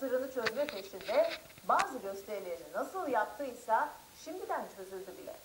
sırrını çözme peşinde bazı gösterilerini nasıl yaptıysa şimdiden çözüldü bile.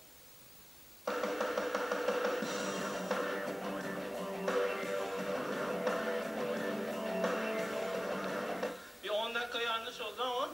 Bir 10 dakika yanlış oldu ama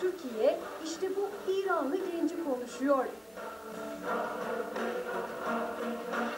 Türkiye işte bu İranlı genci konuşuyor.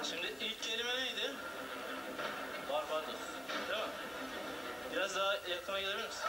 şimdi ilk kelime neydi? Barbados. Değil mi? Biraz daha yakına gelebilir misin?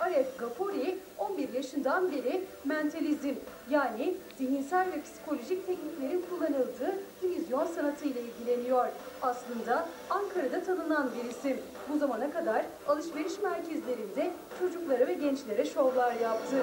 Aref Gafuri 11 yaşından beri mentalizm yani zihinsel ve psikolojik tekniklerin kullanıldığı illüzyon sanatı ile ilgileniyor. Aslında Ankara'da tanınan bir isim. Bu zamana kadar alışveriş merkezlerinde çocuklara ve gençlere şovlar yaptı.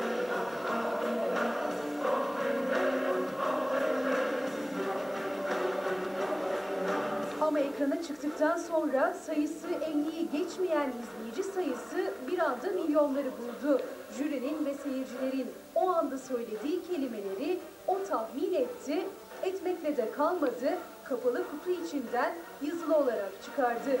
Ama ekrana çıktıktan sonra sayısı 50'yi geçmeyen izleyici sayısı bir anda milyonları buldu. Jürinin ve seyircilerin o anda söylediği kelimeleri o tahmin etti, etmekle de kalmadı, kapalı kutu içinden yazılı olarak çıkardı.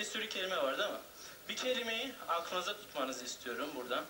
Bir sürü kelime var değil mi? Bir kelimeyi aklınıza tutmanızı istiyorum buradan.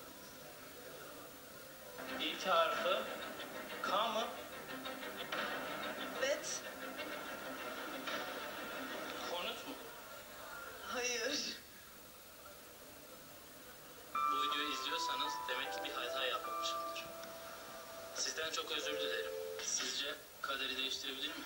İlk harfi K mı? Evet. Konut mu? Hayır. Bu videoyu izliyorsanız demek ki bir hata yapmışımdır. Sizden çok özür dilerim. Sizce kaderi değiştirebilir mi?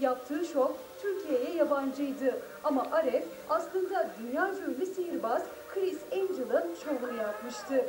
Yaptığı şov Türkiye'ye yabancıydı. Ama Aref aslında dünyaca ünlü sihirbaz Chris Angel'ın şovunu yapmıştı.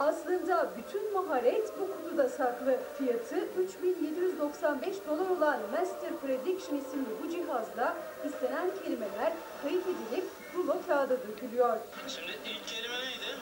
Aslında bütün maharet bu kutuda saklı. Fiyatı 3795 dolar olan Master Prediction isimli bu cihazla istenen kelimeler kayıt edilip rulo kağıda dökülüyor. Şimdi ilk kelime neydi?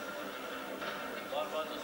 Barbados.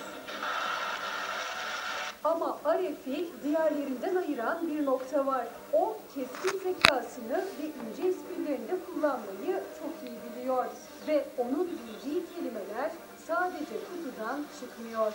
Ama Aref'i diğerlerinden ayıran bir nokta var. O keskin zekasını ve ince esprilerini de kullanmayı çok iyi biliyor. Ve onun bildiği kelimeler sadece kutudan çıkmıyor.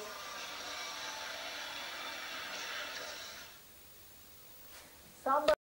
Samba